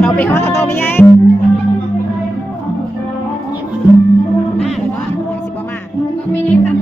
เราไปห้องกระโตไม่ไงมาหรือว่าสิบ่มาไม่ได้ค่ะ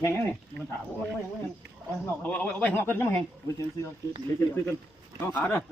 แห้งนี่มันถาม เอาเอาเอาไว้ข้างนอกกันยังแห้งไปเจอซื้อไปเจอซื้อกันต้องขาด้วย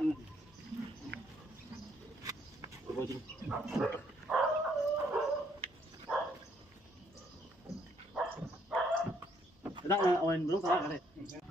ตั้งเอาเงินลงสลักกันเลย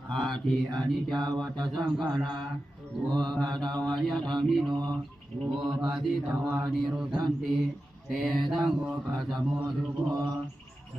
อาทิอนิจจาวัตสังขาราอุปาทวายธรรมิโนอุปาทิตวานิโรธันติเตตังโอปัสสโมทุโก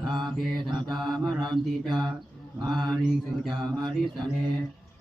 ตาเปตตามรันติจามาลิสุจามาริสเน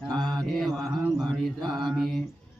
ตาเทวหังมาริสามิ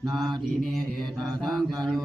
นาทิเมเอตาสังสารโย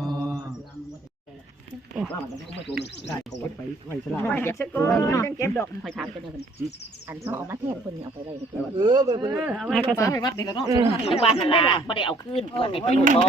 ไม่เก็บสักคนเก็บดอกคอยถามกันเลยอันเขาเอามาเทศคนนี้เอาไปเลยเออไปไปเอาไว้ก็ไปวัดนี่แล้วเนาะทุกวันนั่นแหละไม่ได้เอาขึ้นวันไหนไปอยู่บ่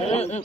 เออเออ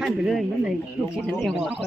ท่านไปเลยมันเลยลูกชิ้นนั่นเองเอาไป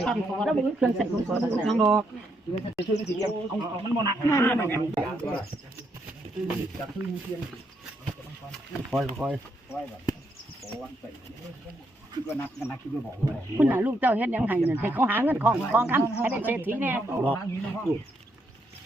แล้วมันเครื่องใส่ของเขาทั้งดอกซื้อสีเดียวเอามันบ่หนักคอยคอย คิดว่านักนักคิดว่าบอกว่าคุณน่ะลูกเจ้าเฮ็ดยังไงนั่นให้เขาหาเงินของของกันให้ได้เศรษฐีแน่เพ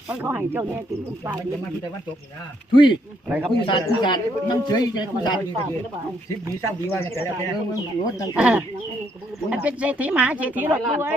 ราะเขาให้เจ้าแน่กินคุณป้าจะมาที่แต่วันจบนี่นะทุยอะไรครับผู้ชายผู้ชายมันเฉยใจผู้ชายสิบดีสร้างดีว่าจะแล้วแค่ให้เป็นเศรษฐีมหาเศรษฐีหรอกด้วย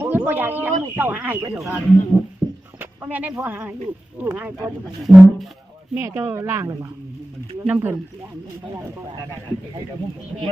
มึงก็อยากยังเจ้าหาให้ไปหรอกพ่อแม่ได้พอหาอยู่ลูกหาให้พออยู่แม่เจ้าล่างเลยบ่ น้ำเพิ่น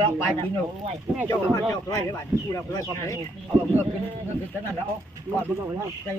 เราไปกินอยู่แม่เจ้าเจ้าไร่ได้บ้านผู้เราไร่ความเลยเอาเมื่อขึ้นเมื่อขึ้นนั้นแล้วก่อนดูแล้วใจ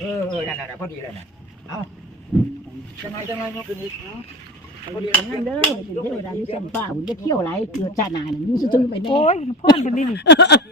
เออเออนั่นน่ะพอดีเลยน่ะเอาจังไงจังไงเมื่อคืนนี้ พอดีนั่นเด้อเป็นเทวดาที่สั่งป้าหุ่นจะเที่ยวไหลเกิดชาติหน้านี่ซื้อไปแน่โอ้ยพ่อนคนนี้นี่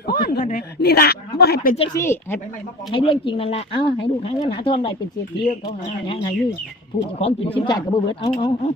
พ่อนคนนี้นี่ล่ะบ่ให้เป็นแท็กซี่ให้ไม่ไม่มากองให้เรื่องจริงนั่นแหละเอ้าให้ลูกหาเงินหาทองได้เป็นเศรษฐีเขาหาหาหาอยู่ผู้ของกินชิ้นจานกับบ่เบิดเอาเอาเอา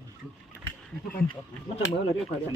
มันเสมอเลยด้วยใครด้วย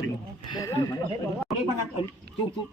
นี่มันนั่งจุกจุก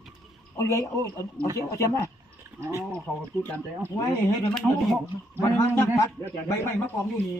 เอาเลยเอาเอาเชียเอาเชียมาอ๋อเขาจุกจานใจเอาไว้ให้มันมันมันมันจับพัดใบไม้มากองอยู่นี่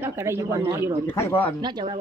เจ้าก็ได้อยู่วันหมออยู่หรอกใครก็น่าจะว่า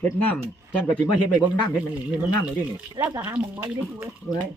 เฮ็ดน้ำจังก็สิมาเฮ็ดใบบนน้ำเฮ็ดมันนี่มันน้ำเลยดินี่แล้วก็หาหมองหมออยู่ได้กูเอ้ย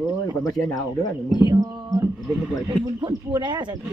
โอ้ยคนมาเสียหนาวเด้อนี่เด็กมันด้วยเป็นบุญคุณปูแล้วสันติ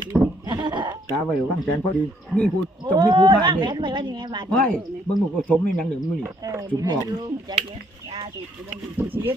กาไว้วางแผนพอดีมีผู้จงมีผู้มาแผนี่นไว้ว่ายังไงบาดเฮ้ยเบิ่งหนูก็สมนี่ยังหนึ่งมื้อนี่เออจุ่มบอกจะเยอะยาจุดลงผู้ชีวิต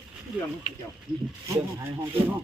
ก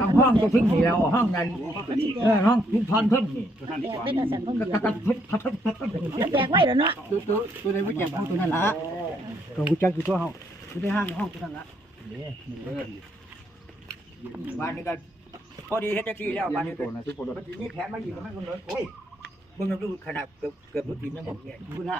ลางห้องก็ทิ้งนี่แล้วห้องนั้นเออห้องทุกทอนเพิ่นนี่เป็นสันเพิ่งก็เดียวก็เพิ่นเพิ่นเพิ่นแจกไว้แล้วเนาะตัวตัวตัวในวิจัยผู้ตัวนั้นละก็วิจัยคือตัวเฮาอยู่ในห้างห้องตัวนั้นละบ้านนี้ก็พอดีเฮ็ดจังซี่แล้วบ้านนี้ตัวนะทุกคนมันสิมีแผนมาอยู่กับมันคนเลยโอ้ยเบิ่งดูขนาดเกือบเกือบทุกทีมยังบอกเนี่ยคุณฮะ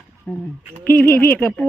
พี่พี่พี่เกือบปู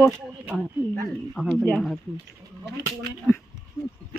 เอาให้เดี๋ยว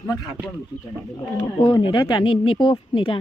มันขาดความรู้สึกกันได้บ่โอ้นี่ได้อจ้ะนี่นี่ปูนี่จ้ะ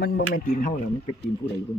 มันบ่แม่นตีนเฮาแล้วมันเป็นตีนผู้ใดเพิ่น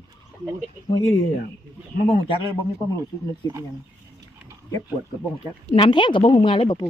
มันอีหลีอะมันบ่ฮู้จักเลยบ่มีความรู้สึกนึกคิดอิหยังเจ็บปวดก็บ่ฮู้จักน้ำแท่งกับบ่หูเมือเลยบ่ปู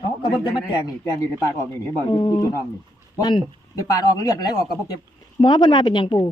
เอ้าก็เบิ่งจะมาแจงนี่แจงนี่ในปาดออกนี่เห็นบ่อยู่ตัวน้องนี่นั่นในปาดออกเลือดไหลออกก็บ่เจ็บหมอเพิ่นว่าเป็นหยังปู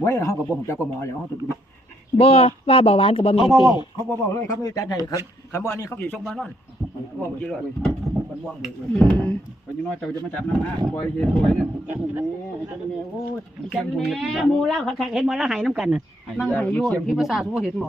ไว้เฮาก็บ่ฮู้จักก็หมอแล้วเฮาจะบ่ว่าเบาหวานกับบ่มีเขาหยังบ่ติเขาบ่บอกเลยเขาไม่จัดให้คันคันบ่อันนี้เขาสิส่งมานอนบ่บ่สิรอด มันว่างเลยอืมวันนี้น้อยเจ้าจะมาจับน้ำหน้าปล่อยเฮ็ดตัวเนี่ยโอ้จังแม่มูเล่าคักเห็นมาแล้วหายน้ำกันน่ะนั่งหายอยู่ที่ภาษาทุกเห็นบ่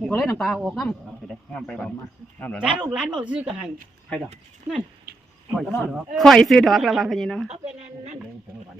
กูก็เลยน้ำตาออกน้งามไปบ้านมาน้ำเหรอำจ้าลูกหลานบ่ซื้อก็ให้ค่อยนอนเหรอข่อยซื้อดอกแล้วว่าพี่น้องเขาเป็นนั่น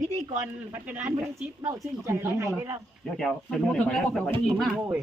พิธีกรเป็นร้านบริษัทเบ้าชื่นใจเราให้ได้แล้วเดี๋ยวเจ้าเป็นมือไปแล้วไปนี่มาโอ้ย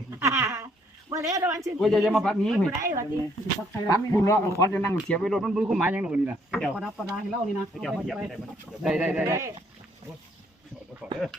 มาแล้วระวังชื่นว่าจะจะมาปักนี้ไม่ได้หรอที่ปักคุณเนาะขอจะนั่งเสียไปรถมันดูข้อหมายยังหนูนี่นะเดี๋ยวประดับประดาให้เล่านี่นะเจ้าเขาเหยียบได้ได้ได้ได้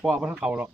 พ่อพระเขาหรอก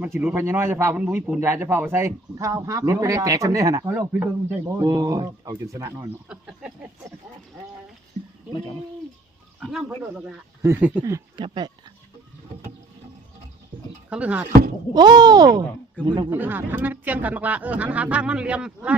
มันสิรุดพญาน้อยจะพามันบุ้ยปูนยาจะพาไปใส่ข้าวฮับรุดไปแตกๆซำนี้หั่นน่ะก็ลองพิจารณาใจบ่โอ้ยเอาจนชนะน้อยเนาะย่ำไปโดดบักละจับไป เขาลือหาดโอ้มันต้องเขาลือหาดหันเทียงกันบักละเออหันหาทางมันเหลี่ยมไล่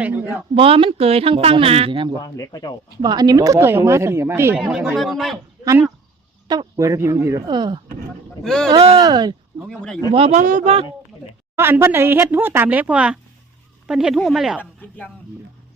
บ่มันเกยทั้งฟังหนาสิงามกว่าเล็กก็เจ้าบ่อันนี้มันก็เกยออกมาบ่บ่บ่บ่ติบ่บ่บ่บ่หันเปิดให้พี่มันพี่เด้อเออเออเอายังบ่ได้อยู่บ่บ่บ่บ่เพราะอันเพิ่นไอ้เฮ็ดหู้ตามเล็กพอเพิ่นเฮ็ดหู้มาแล้ว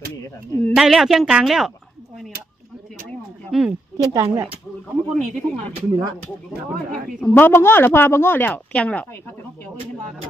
ตัวนี้ได้สามอืมได้แล้วเที่ยงกลางแล้วโอ้ยนี่ละมันเสียงไม่มองเสียงอืมเที่ยงกลางแล้วเขามาคนหนีที่ทุ่งนาคุณนี่ละโอ้ยพี่พี่บ่บ่ง้อแล้วพอบ่ง้อแล้วเที่ยงแล้วใส่เขาจะต้องเกี่ยวไว้ที่ว่ากัน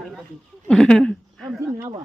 ต้นที่เหนือบ่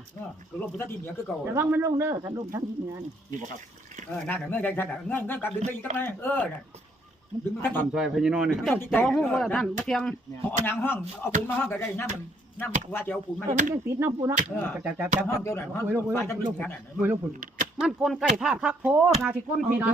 ก็ลงไปซะทีเหนียวคือเก่าระวังมันลงเด้อถ้าลงทั้งที่เหนือนี่อยู่บ่ครับเออนั่นน่ะเงื่อนกันน่ะเงื่อนเงื่อนกลับดึงไปอีกตั้งไหนเออน่ะดึงไปทั้งปั๊มซอยพญาน้อยนี่เจ้าต่อหูว่านั่นมาเทียงเอาหนังห้องเอาปูนมาห้องก็ได้น้ำมัน น้ำว่าจะเอาปูนมาแต่มันยังปิดเนาะปูเนาะเออจับจับจับห้องเดียวหน่อยห้องไว้ตะบิดกันน่ะไว้ลงปูนมันกลไก่ธาตุคักโพนาสิก้นพี่นะ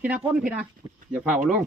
พี่นะก้นพี่นะอย่าพาเอาลง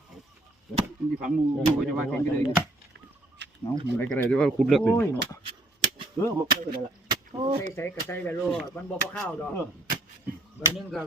มันสิฝังหมู่อยู่ก็จะว่าแข่งกันเลยเนาะมันได้ก็ได้ด้วยว่าขุดเลิกเลยใส่ใส่กระใส่ไปโลมันบ่พอข้าวดอกเบอร์นึงก็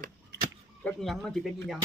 ก็ยังมันสิเป็นอีหยัง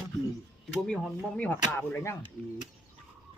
สิบ่มีหอมบ่มีหอดปลาพุ่นเลยยัง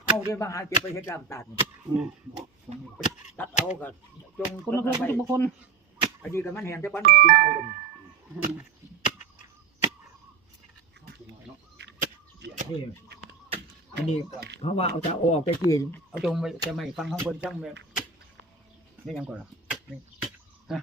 เอาเดี๋ยวบางหาเก็บไปเฮ็ดลำตัดตัดเอาก็จงคนละคนไปบางคนอันนี้ก็มันแห้งแต่ปันสิมาเอาเลยนี่อันนี้เพราะว่าเอาจะเอาออกไปกินเอาจงไปจะไม่ฟังของคนช่างแม่ไม่ยังก่อนหรอฮะ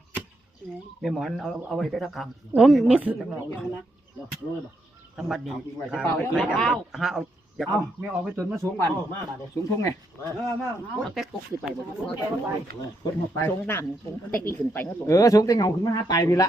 แม่หมอนเอาเอาไว้แต่ทักคำโอ้มีสิทั้งนอกนะทั้งบัดนี้จะเป่าหาเอา อยากเอาเอาไม่ออกไปตุนมาสูงบันสูงทุ่งไงเออมาเอาแต่ปกขึ้นไปบ่กดหัวไปทรงน้ำทรงเต็กนี่ขึ้นไปเนาะทรงเออสูงแต่เงาขึ้นมาหาตายพี่ละ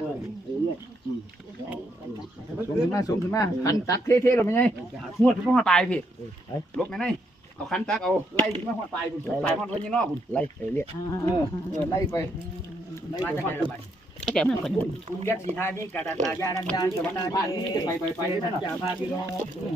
สูงขึ้นมาสูงขึ้นมาขันตักเท่ๆลงไปไงหวดขึ้นมาหัวตายพี่ลบไปไหนเอาขันตักเอาไล่ขึ้นมาหัวตายพุ่นตายมันพญานอกพุ่นไล่ไปเรื่อยเออเออไล่ไปไล่มาไปจา กไหหันวละบัดก็จะมาคนดูคุณยักษ์สีธานีกระดาษยานันดาสวรรค์นีไปไปไปนั่นจะพาพี่น้อง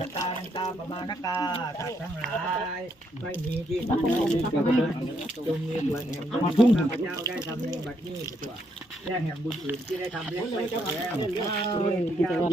ตาตาตาประมาณนักกาตัดทั้งหลายไม่มีที่จงมีส่วนแห่งบุญข้าพเจ้าได้ทำในบัดนี้ตัวและแห่งบุญอื่นที่ได้ทำเลี้ยงไว้แล้ว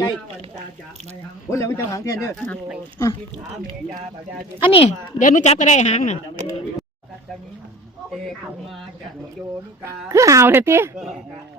ได้วันตาจะไม่หังโอ้ยแล้วไม่เจ้าหางแค่นี้อันนี้เดี๋ยวหนูจับก็ได้หางน่ะเอกุมาจัโยนิกาคือหาวเถอะติ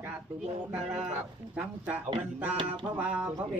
กา ตุโมกาลาสังสะวันตาพระวาพระเว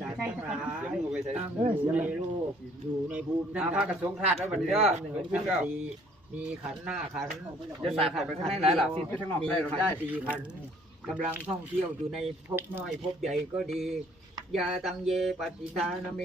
สัตว์ทั้งหลายตั้งอยู่ในโลกอยู่ในภูมิทั้งพากระทรวงธาตุแล้วบัดนี้เด้อเหนือขึ้ทั้นงแล้วสี่มีขันธ์หน้าขันธ์จะสาดเข้าไปข้างในหลายหลักสิไปข้างนอกมีได้หรอขันได้ธ์สี่ขันธ์กำลังท่องเที่ยวอยู่ในภพน้อยภพใหญ่ก็ดียาตังเยปฏิทานเม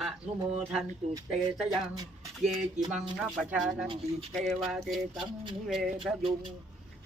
อนุโมทันตุเตสยัง เยจิมังนะประชานันติเทวาเตสังนิเวทยุง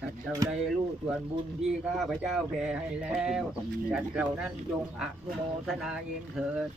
ท่านเจ้าได้รู้ส่วนบุญที่ข้าพเจ้าแผ่ให้แล้วท่านเรานั้นจงอนุโมทนาเองเถิด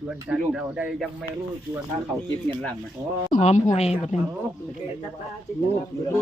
ส่วนท่านเราได้ยังไม่รู้ส่วนถ้าเขาคิดเงินล่างไหมโอ้หอมหวยบัดนี้เกตตาจิตตาดูดู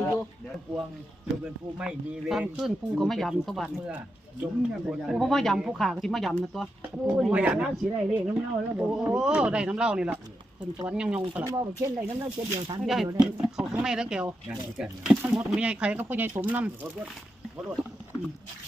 พวงจงเป็นผู้ไม่มีเวตามรขึ้นปูก็ไม่ยำสบัดเมื่อจงบนปูเพราะว่ายำผู้ขาก็สิมายำนะตัวปูนี่น้ำสิได้เลขน้ำเน่าแล้วบ่โอ้ได้น้ำเหล้านี่ล่ะ คนสวรรค์ยองๆก็มันละบ่เช่นได้น้ำเน่าเจ็ดเดียวสามไม่เดีได้ยวได้เขาทั้งในแล้วแก้วงานที่กันทั้งหมดไม่ใช่ใครก็ผู้ใหญ่สมน้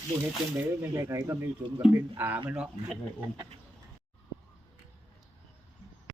บุเฮ็ดจังได๋ไม่ใช่ใครก็มีสมกับเป็นอามันเนาะำ